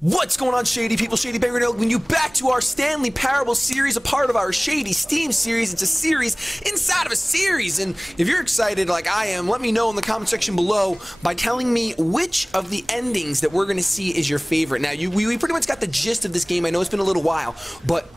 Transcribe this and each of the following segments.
What's going on, Shady people? ShadyPenguinn welcoming you back to our Stanley Parable series, a part of our Shady Steam series. It's a series inside of a series, and if you're excited like I am, let me know in the comment section below by telling me which of the endings that we're going to see is your favorite. Now, you, we, we pretty much got the gist of this game. I know it's been a little while, but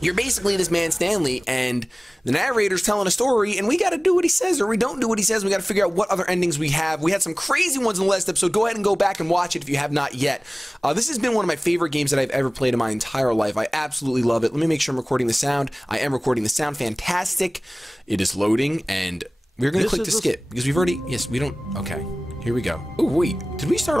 you're basically this man Stanley, and the narrator's telling a story, and we got to do what he says, or we don't do what he says. We got to figure out what other endings we have. We had some crazy ones in the last episode. Go ahead and go back and watch it if you have not yet. Uh, this has been one of my favorite games that I've ever played in my entire life. I absolutely love it. Let me make sure I'm recording the sound. I am recording the sound. Fantastic. It is loading, and we're going to click to skip because we've already. Yes, we don't. Okay, here we go. Oh wait, did we start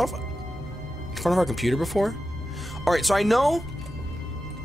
off in front of our computer before? All right, so I know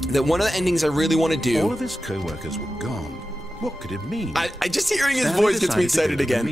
that one of the endings I really want to do. All of his co-workers were gone. What could it mean? I, I just hearing his voice gets me excited again.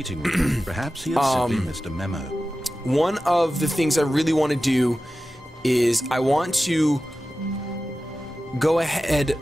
Perhaps he had um, simply missed a memo. One of the things I really want to do is I want to go ahead.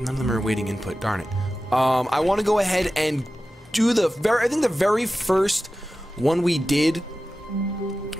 None of them are waiting input. Darn it. Um, I want to go ahead and do the very. I think the very first one we did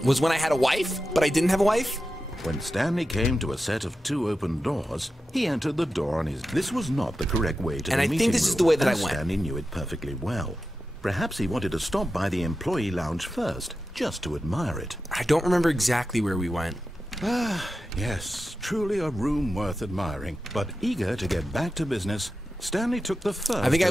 was when I had a wife, but I didn't have a wife. When Stanley came to a set of two open doors, he entered the door on his... This was not the correct way to and the I think this room, is the way that I went. Stanley knew it perfectly well. Perhaps he wanted to stop by the employee lounge first, just to admire it. I don't remember exactly where we went. Ah, yes, truly a room worth admiring. But eager to get back to business, Stanley took the first I think I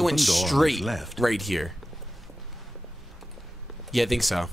went straight left. right here. Yeah, I think so.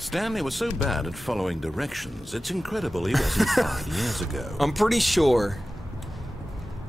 Stanley was so bad at following directions, it's incredible he wasn't five years ago. I'm pretty sure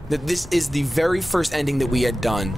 that this is the very first ending that we had done.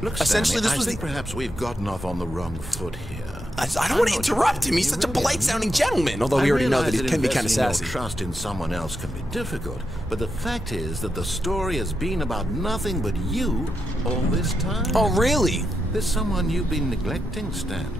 Look, Essentially, Stanley, this was I think the... perhaps we've gotten off on the wrong foot here. I, I don't want to interrupt him. He's such a polite-sounding gentleman, although we already know that he can be kind of sassy. trust in someone else can be difficult, but the fact is that the story has been about nothing but you all this time. Oh, really? There's someone you've been neglecting, Stanley.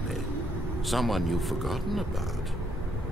Someone you've forgotten about.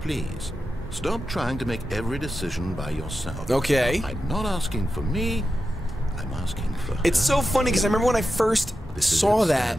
Please, stop trying to make every decision by yourself. Okay. I'm not asking for me, I'm asking for her. It's so funny because I remember when I first this saw that.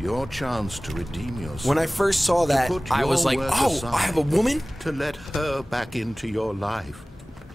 Your chance to redeem yourself. When I first saw that, I was like, oh, I have a woman? To let her back into your life.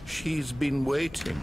She's been waiting.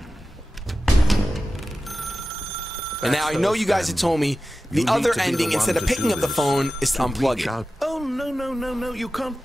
And now I know you guys have told me the you other ending, instead of picking up the phone, is to unplug it. No, no, no, no, you can't.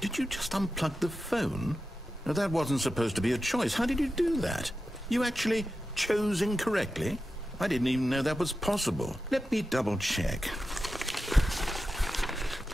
Did you just unplug the phone? No, that wasn't supposed to be a choice. How did you do that? You actually chose incorrectly? I didn't even know that was possible. Let me double check.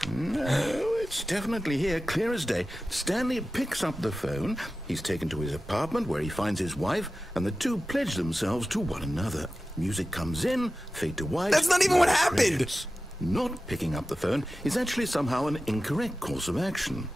No, it's definitely here, clear as day. Stanley picks up the phone. He's taken to his apartment where he finds his wife, and the two pledge themselves to one another. Music comes in, fade to white. That's not even what happened! Credits. Not picking up the phone is actually somehow an incorrect course of action.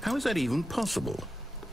How is that even possible?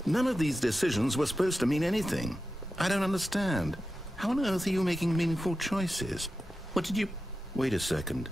None of these decisions were supposed to mean anything. I don't understand. How on earth are you making meaningful choices? What did you... Wait a second.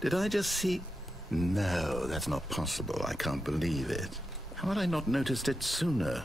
Did I just see... No, that's not possible. I can't believe it. How had I not noticed it sooner?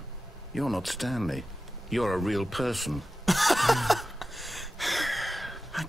You're not Stanley. You're a real person. I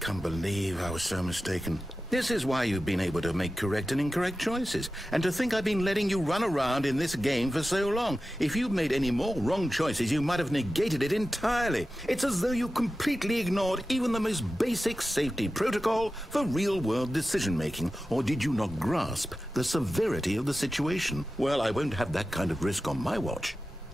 can't believe I was so mistaken. This is why you've been able to make correct and incorrect choices. And to think I've been letting you run around in this game for so long. If you'd made any more wrong choices, you might have negated it entirely. It's as though you completely ignored even the most basic safety protocol for real-world decision-making. Or did you not grasp the severity of the situation? Well, I won't have that kind of risk on my watch.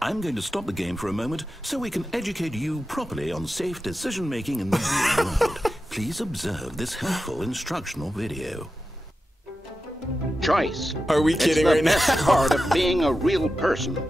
I'm going to stop the game for a moment so we can educate you properly on safe decision-making in the real world. Please observe this helpful instructional video. Choice. Are we kidding right now? It's the best part of being a real person.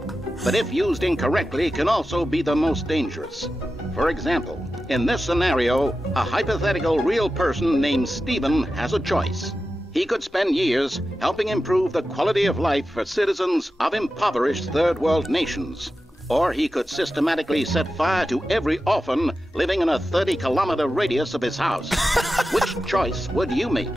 But if used incorrectly, can also be the most dangerous. For example, in this scenario, a hypothetical real person named Stephen has a choice. He could spend years helping improve the quality of life for citizens of impoverished third world nations. Or he could systematically set fire to every orphan living in a 30 kilometer radius of his house. Which choice would you make?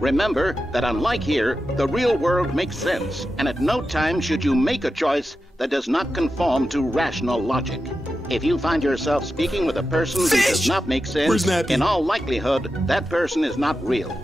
Remember that unlike here, the real world makes sense, and at no time should you make a choice that does not conform to rational logic. If you find yourself speaking with a person Fish! who does not make sense, in all likelihood, that person is not real.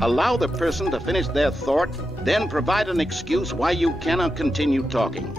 Allow the person to finish their thought, then provide an excuse why you cannot continue talking.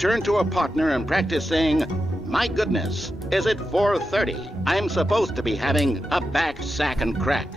Turn to a partner and practice saying, My goodness, is it 4.30? I'm supposed to be having a back, sack, and crack.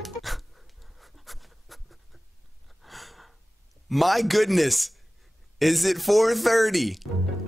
My goodness, is it 4:30?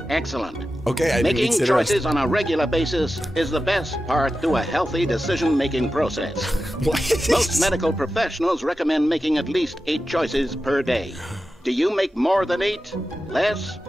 Excellent. Okay, I Making choices on a regular basis is the best part to a healthy decision-making process. Most medical professionals recommend making at least eight choices per day. Do you make more than eight? Less?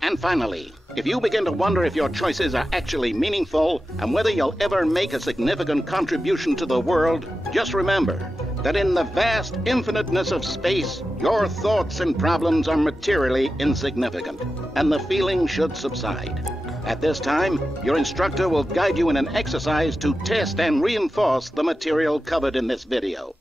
And finally, if you begin to wonder if your choices are actually meaningful and whether you'll ever make a significant contribution to the world, just remember that in the vast infiniteness of space, your thoughts and problems are materially insignificant, and the feeling should subside. At this time, your instructor will guide you in an exercise to test and reinforce the material covered in this video.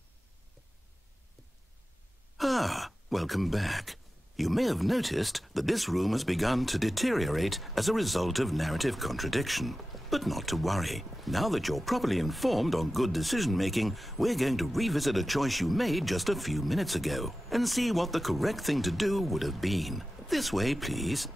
Ah, welcome back. You may have noticed that this room has begun to deteriorate as a result of narrative contradiction. But not to worry. Now that you're properly informed on good decision making, we're going to revisit a choice you made just a few minutes ago and see what the correct thing to do would have been. This way, please.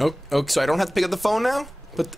Oh, oh, so I don't have to pick up the phone now? But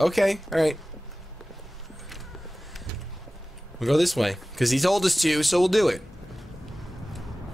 okay, all right. We'll go this way because he told us to, so we'll do it.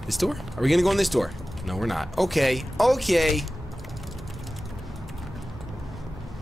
This door? Are we gonna go in this door? No, we're not. Okay, okay.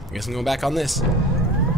I guess I'm going back on this.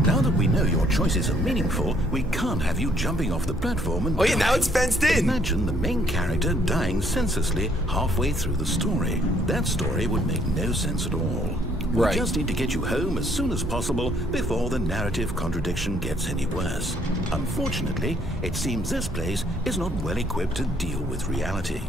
Now that we know your choices are meaningful, we can't have you jumping off the platform and Oh yeah, now it's fenced in. Imagine the main character dying senselessly halfway through the story. That story would make no sense at all. We Right. just need to get you home as soon as possible before the narrative contradiction gets any worse. Unfortunately, it seems this place is not well equipped to deal with reality.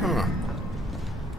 Huh.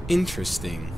Interesting.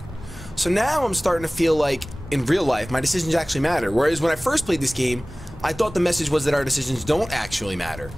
So now I'm starting to feel like in real life my decisions actually matter. Whereas when I first played this game, I thought the message was that our decisions don't actually matter.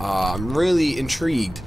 Uh, I'm really intrigued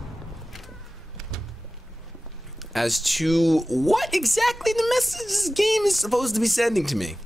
as to what exactly the message this game is supposed to be sending to me.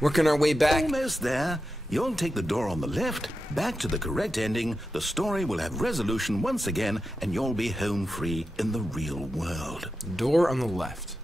Working our way back. Almost there. You'll take the door on the left, back to the correct ending, the story will have resolution once again, and you'll be home free in the real world. Door on the left.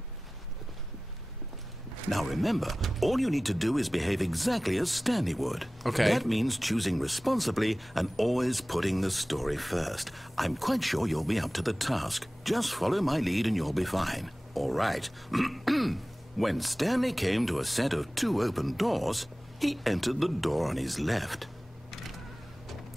Now remember, all you need to do is behave exactly as Stanley would. Okay. That means choosing responsibly and always putting the story first. I'm quite sure you'll be up to the task. Just follow my lead and you'll be fine. All right. when Stanley came to a set of two open doors, he entered the door on his left.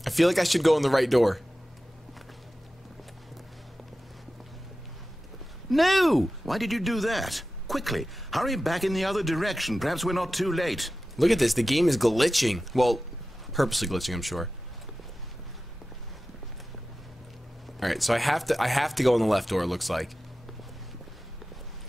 I feel like I should go in the right door. No! Why did you do that? Quickly, hurry back in the other direction. Perhaps we're not too late. Look at this. The game is glitching. Well, purposely glitching, I'm sure. All right, so I have to I have to go in the left door. It looks like.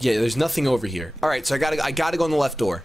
Yeah, there's nothing over here. All right, so I gotta I gotta go in the left door.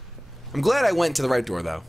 I'm glad I went to the right door though.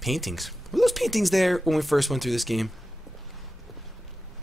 Paintings. Were those paintings there when we first went through this game?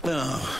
Oh,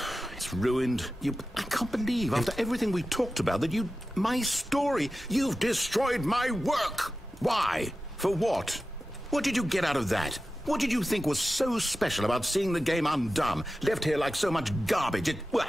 ruined. You, I can't believe, after everything we talked about, that you, my story, you've destroyed my work. Why? For what? What did you get out of that? What did you think was so special about seeing the game undone, left here like so much garbage? It, well,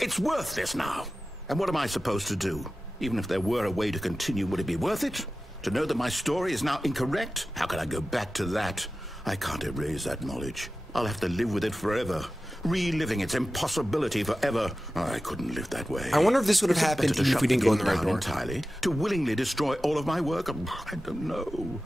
it's worthless now. And what am I supposed to do? Even if there were a way to continue, would it be worth it? To know that my story is now incorrect? How can I go back to that? I can't erase that knowledge. I'll have to live with it forever. Reliving its impossibility forever. I couldn't live that way. I wonder if this would have happened to even if we didn't go in the right door. entirely? To willingly destroy all of my work? I don't know.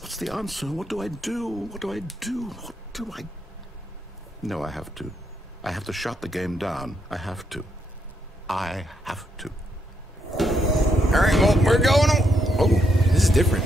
What's the answer? What do I do? What do I do? What do I... No, I have to. I have to shut the game down. I have to. I have to. All right, well, we're going. On. Oh, this is different.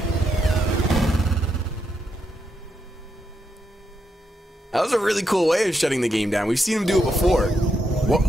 That was a really cool way of shutting the game down. We've seen him do it before. What?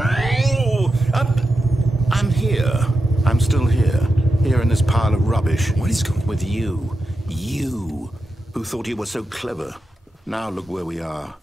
Oh, up. I'm here. I'm still here. Here in this pile of rubbish. What is going- With you. You. Who thought you were so clever. Now look where we are.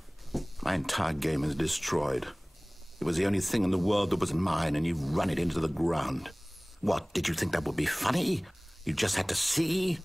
My entire game is destroyed. It was the only thing in the world that was mine, and you've run it into the ground. What, did you think that would be funny? You just had to see?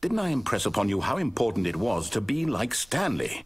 Didn't I impress upon you how important it was to be like Stanley?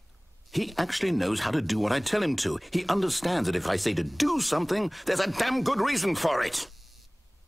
He actually knows how to do what I tell him to. He understands that if I say to do something, there's a damn good reason for it.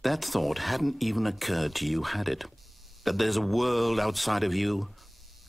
That thought hadn't even occurred to you, had it? That there's a world outside of you?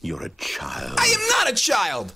You're a child. I am not a child!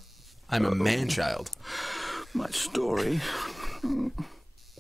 I'm a man child. My story.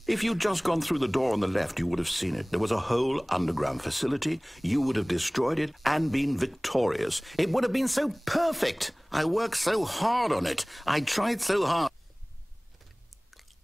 If you'd just gone through the door on the left, you would have seen it. There was a whole underground facility. You would have destroyed it and been victorious. It would have been so perfect. I worked so hard on it. I tried so hard.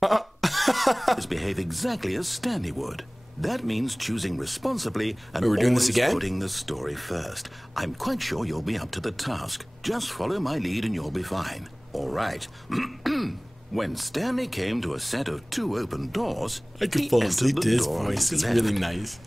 Behave exactly as Stanley would. That means choosing responsibly and Wait, we're doing this again? putting the story first. I'm quite sure you'll be up to the task. Just follow my lead and you'll be fine. All right. when Stanley came to a set of two open doors, I could fall entered asleep the to his voice. It's really nice.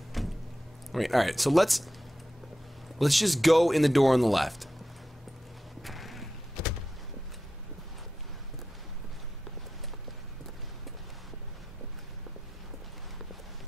Wait, all right. So let's let's just go in the door on the left.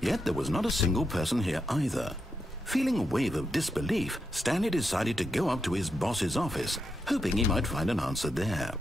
Yet there was not a single person here either. Feeling a wave of disbelief, Stanley decided to go up to his boss's office, hoping he might find an answer there.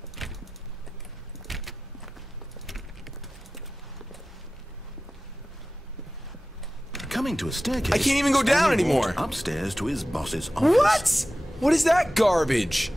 To a staircase, I can't even go down anymore. Upstairs to his boss's office. What? What is that garbage?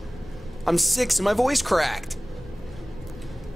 I'm six and my voice cracked.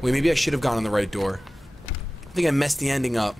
Wait, maybe I should have gone on the right door. I think I messed the ending up.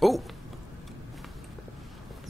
Oh,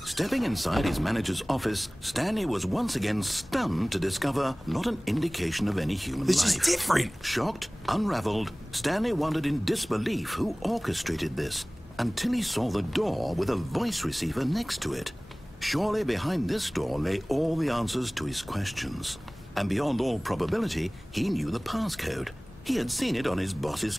Stepping inside his manager's office, Stanley was once again stunned to discover not an indication of any human this life. is different. Shocked, unraveled, Stanley wondered in disbelief who orchestrated this until he saw the door with a voice receiver next to it. Surely behind this door lay all the answers to his questions. And beyond all probability, he knew the passcode. He had seen it on his boss's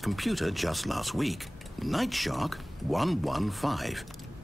computer just last week. Nightshark 115.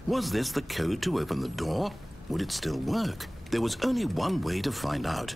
Was this the code to open the door? Would it still work? There was only one way to find out.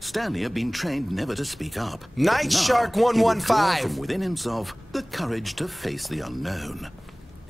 Stanley had been trained never to speak up. But Night now Shark he would 115. From within himself, the courage to face the unknown.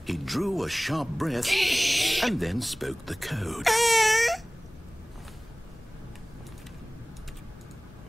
He drew a sharp breath and then spoke the code.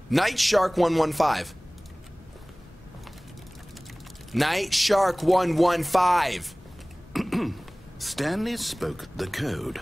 Night Shark 115. Night Shark 115. Stanley spoke the code.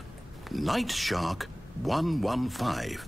Night Shark 115.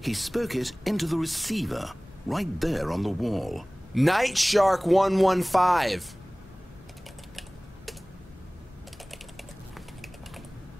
He spoke it into the receiver, right there on the wall. Night Shark 115.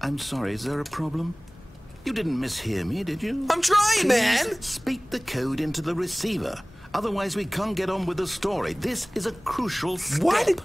I'm sorry, is there a problem? You didn't mishear me, did you? I'm trying, Please man. Speak the code into the receiver. Otherwise, we can't get on with the story. This is a crucial step. Did.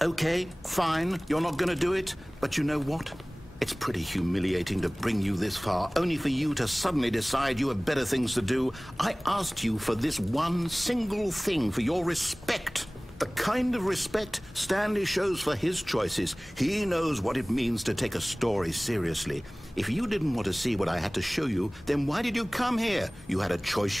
Okay, fine, you're not gonna do it, but you know what? It's pretty humiliating to bring you this far, only for you to suddenly decide you have better things to do. I asked you for this one single thing, for your respect. The kind of respect Stanley shows for his choices. He knows what it means to take a story seriously. If you didn't want to see what I had to show you, then why did you come here? You had a choice,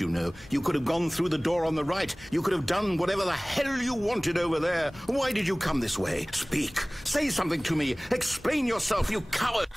you know. You could have gone through the door on the right. You could have done whatever the hell you wanted over there. Why did you come this way? Speak. Say something to me. Explain yourself, you coward.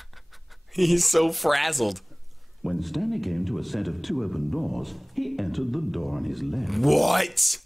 He's so frazzled. When Stanley came to a set of two open doors, he entered the door on his left. What?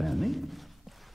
Stanley?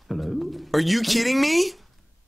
Hello? Are you kidding me?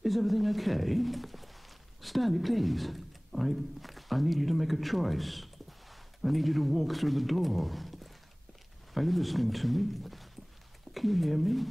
Is everything okay? Stanley, please. I I need you to make a choice. I need you to walk through the door. Are you listening to me? Can you hear me?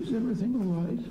Is everything all right?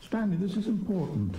Stanley, this is important.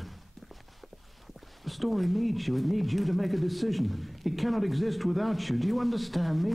The story needs you. It needs you to make a decision. It cannot exist without you. Do you understand me?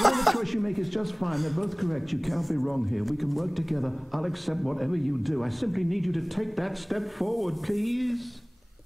Whatever choice you make is just fine. They're both correct. You cannot be wrong here. We can work together. I'll accept whatever you do. I simply need you to take that step forward, please.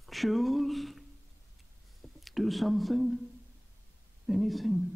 Choose. Do something. Anything.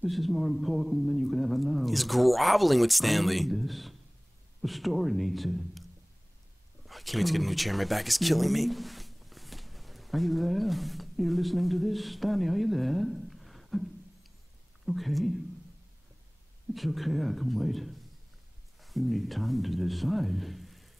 This is more important than you can ever know. He's groveling with Stanley. The story needs it. Oh, I can't wait to get a new chair. My back is killing me. Are you there? Are you listening to this? Danny, are you there? Uh, Okay. It's okay, I can wait. You need time to decide.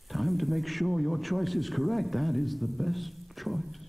Time to make sure your choice is correct. That is the best choice.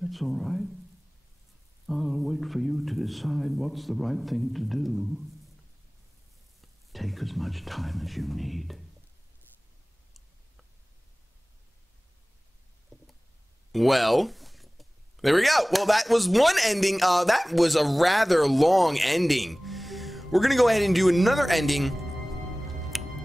That's all right. I'll wait for you to decide what's the right thing to do. Take as much time as you need. Well, there we go. Well, that was one ending. Uh, that was a rather long ending. We're gonna go ahead and do another ending.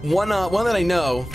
One, uh, one that I know.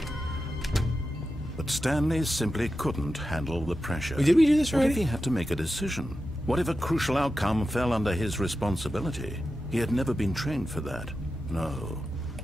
But Stanley simply couldn't handle the pressure. Did we do this What if he had to make a decision? What if a crucial outcome fell under his responsibility? He had never been trained for that. No.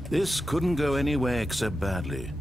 This couldn't go anywhere except badly.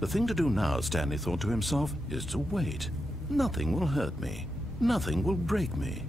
The thing to do now, Stanley thought to himself, is to wait. Nothing will hurt me. Nothing will break me.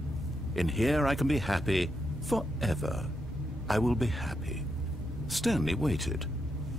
In here I can be happy forever. I will be happy. Stanley waited.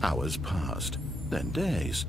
Hours passed, then days.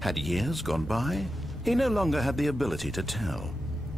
Had years gone by? He no longer had the ability to tell.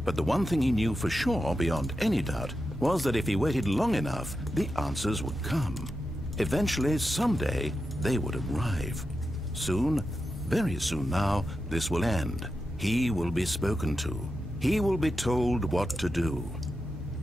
But the one thing he knew for sure, beyond any doubt, was that if he waited long enough, the answers would come. Eventually, someday, they would arrive. Soon, very soon now, this will end. He will be spoken to. He will be told what to do.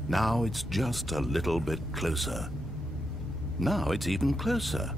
Now it's just a little bit closer. Now it's even closer.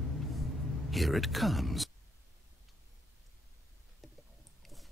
Here it comes.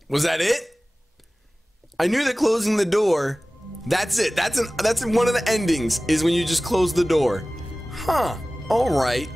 Was that it? I knew that closing the door. That's it. That's an that's one of the endings. Is when you just close the door. Huh. All right.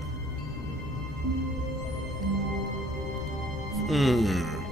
Hmm.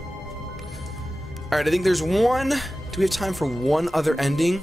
All right. I think there's one. Do we have time for one other ending?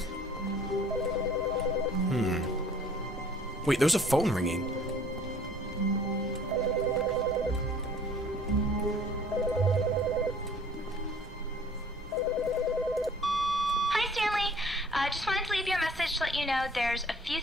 Hmm. Wait, there's a phone ringing.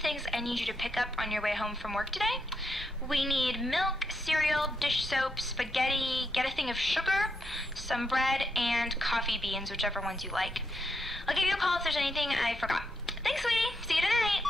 Things I need you to pick up on your way home from work today. We need milk, cereal, dish soap, spaghetti, get a thing of sugar, some bread, and coffee beans, whichever ones you like. I'll give you a call if there's anything I forgot. Thanks, sweetie. See you tonight.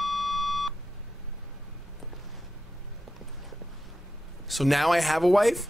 So now I have a wife?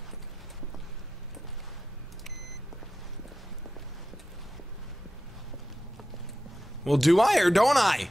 Well, do I or don't I?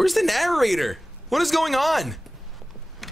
Where's the narrator? What is going on?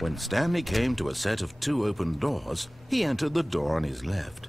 When Stanley came to a set of two open doors, he entered the door on his left.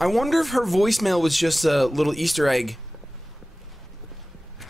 I wonder if her voicemail was just a little Easter egg,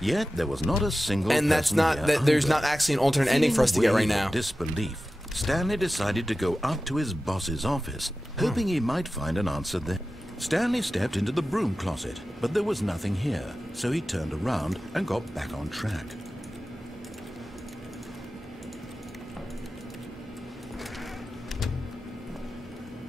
Yet there was not a single and that's not that. There's not actually an alternate ending for us to get right now. Disbelief. Stanley decided to go up to his boss's office, hmm. hoping he might find an answer there. Stanley stepped into the broom closet, but there was nothing here, so he turned around and got back on track.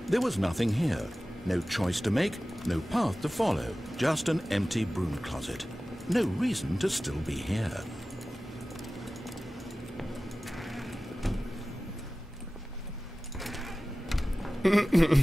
There was nothing here. No choice to make, no path to follow, just an empty broom closet. No reason to still be here.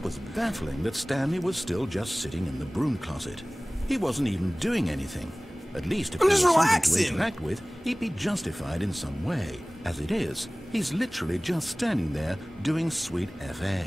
It was baffling that Stanley was still just sitting in the broom closet. He wasn't even doing anything. At least if I'm there was something to interact with, he'd be justified in some way. As it is, he's literally just standing there doing sweet FA.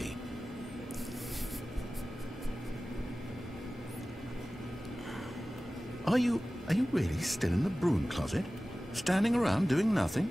Are you are you really still in the broom closet? Standing around doing nothing?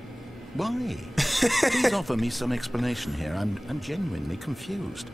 Why? Please offer me some explanation here. I'm I'm genuinely confused.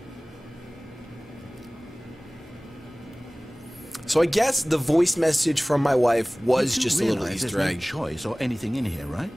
So I guess the voice message from my wife was just a little Easter egg. No choice or anything in here, right?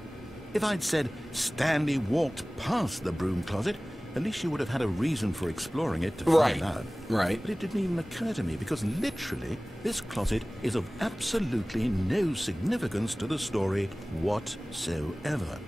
If I'd said Stanley walked past the broom closet, at least you would have had a reason for exploring it to Right, find out. right. But it didn't even occur to me because literally this closet is of absolutely no significance to the story whatsoever.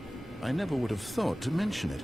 I never would have thought to mention it.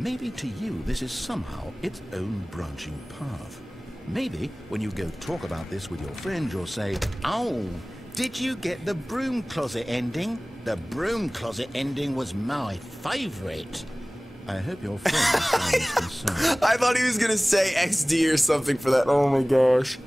Maybe to you this is somehow its own branching path. Maybe when you go talk about this with your friends, you'll say, Oh, did you get the broom closet ending? The broom closet ending was my favorite. I hope your friend sounds concerned. I thought he was gonna say XD or something for that. Oh my gosh.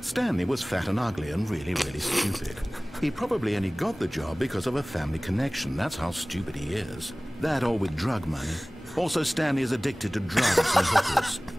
Stanley was fat and ugly and really, really stupid. He probably only got the job because of a family connection. That's how stupid he is. That or with drug money. Also, Stanley is addicted to drugs and hookers.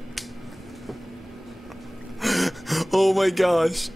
Oh my gosh.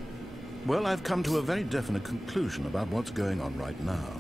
Well, I've come to a very definite conclusion about what's going on right now.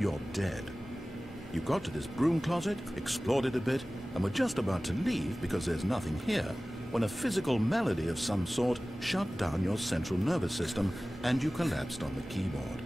You're dead. You got to this broom closet, explored it a bit, and were just about to leave because there's nothing here, when a physical malady of some sort shut down your central nervous system and you collapsed on the keyboard.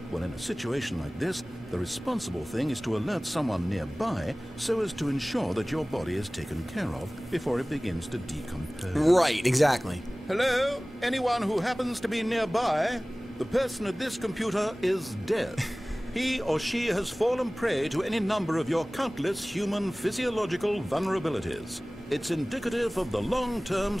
Well, in a situation like this, the responsible thing is to alert someone nearby so as to ensure that your body is taken care of before it begins to decompose. Right, exactly. Hello? Anyone who happens to be nearby? The person at this computer is dead. He or she has fallen prey to any number of your countless human physiological vulnerabilities. It's indicative of the long-term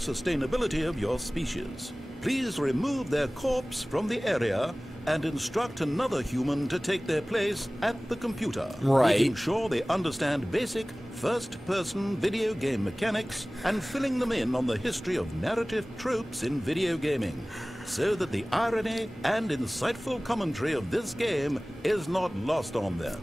sustainability of your species. Please remove their corpse from the area and instruct another human to take their place at the computer. Right. Making sure they understand basic first-person video game mechanics and filling them in on the history of narrative tropes in video gaming, so that the irony and insightful commentary of this game is not lost on them.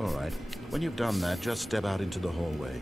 All right, when you've done that, just step out into the hallway.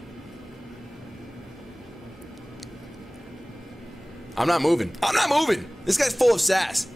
I'm not moving. I'm not moving. This guy's full of sass.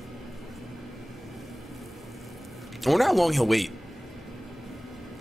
I wonder how long he'll wait.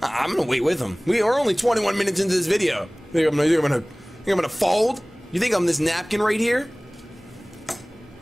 I- I'm gonna wait with him. We are only 21 minutes into this video. Think I'm gonna, think I'm gonna, think I'm gonna fold? You think I'm this napkin right here?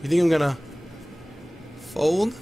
You think I'm gonna fold?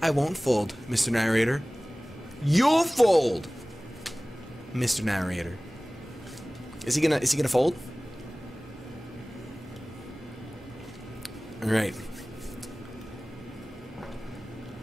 I won't fold, Mr. Narrator. You'll fold, Mr. Narrator. Is he gonna? Is he gonna fold? All right.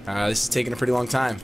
Uh, this is taking a pretty long time.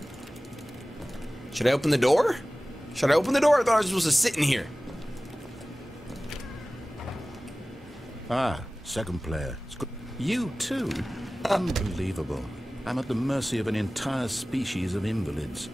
Should I open the door? Should I open the door? I thought I was supposed to sit in here. Ah, second player. You too? Unbelievable. I'm at the mercy of an entire species of invalids.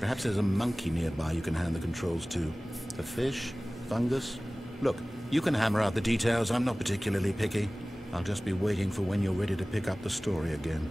Perhaps there's a monkey nearby you can hand the controls to. A fish? Fungus? Look, you can hammer out the details. I'm not particularly picky. I'll just be waiting for when you're ready to pick up the story again.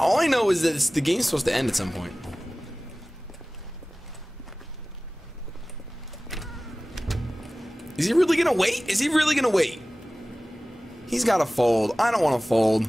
All I know is that it's, the game's supposed to end at some point. Is he really gonna wait? Is he really gonna wait? He's gotta fold. I don't want to fold.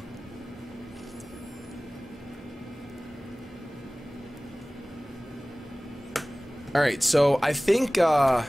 All right, so I think uh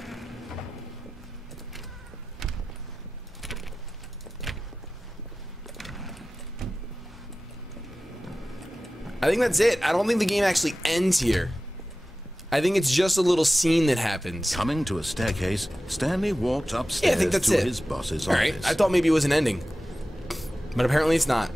I think that's it. I don't think the game actually ends here. I think it's just a little scene that happens. Coming to a staircase, Stanley walked upstairs Yeah, I think that's to it. his boss's All right, office. I thought maybe it was an ending, but apparently it's not.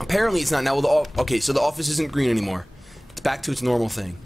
Apparently it's not. Now, the o- okay, so the office isn't green anymore. It's back to its normal thing.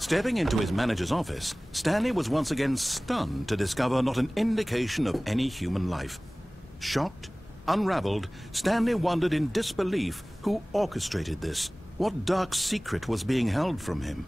Stepping into his manager's office, Stanley was once again stunned to discover not an indication of any human life. Shocked, unraveled, Stanley wondered in disbelief who orchestrated this. What dark secret was being held from him?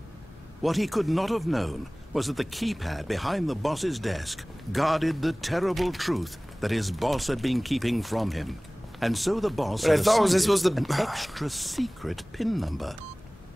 What he could not have known was that the keypad behind the boss's desk guarded the terrible truth that his boss had been keeping from him. And so the boss I thought this was the- an extra secret pin number.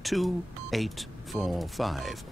2845.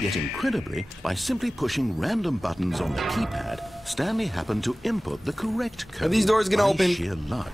Yet incredibly, by simply pushing random buttons on the keypad, Stanley happened to input the correct code. these doors gonna by open? sheer luck.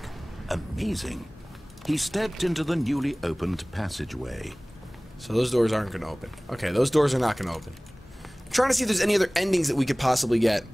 Amazing. He stepped into the newly opened passageway. So those doors aren't going to open. Okay, those doors are not going to open. I'm trying to see if there's any other endings that we could possibly get.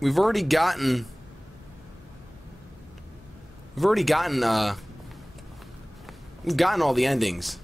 We've already gotten. We've already gotten. Uh, we've gotten all the endings.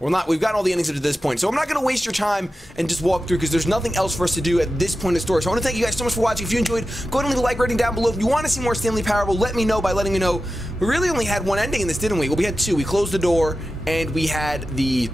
Well, not. We've gotten all the endings up to this point, so I'm not going to waste your time and just walk through because there's nothing else for us to do at this point in the story. So I want to thank you guys so much for watching. If you enjoyed, go ahead and leave a like rating down below. If you want to see more Stanley Parable, let me know by letting me know. We really only had one ending in this, didn't we? Well, we had two. We closed the door, and we had the.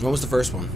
What was the first one?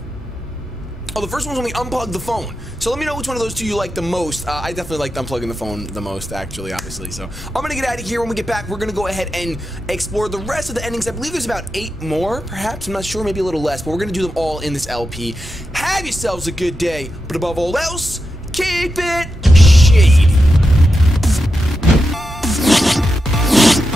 Oh, the first one's when we unplug the phone. So let me know which one of those two you like the most. Uh, I definitely like unplugging the phone the most, actually, obviously. So I'm gonna get out of here. When we get back, we're gonna go ahead and explore the rest of the endings. I believe there's about eight more, perhaps. I'm not sure, maybe a little less, but we're gonna do them all in this LP. Have yourselves a good day, but above all else, keep it.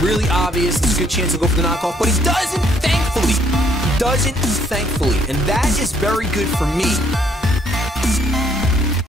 Really obvious. It's a good chance he'll go for the knockoff, but he doesn't, thankfully. He doesn't, thankfully. And that is very good for me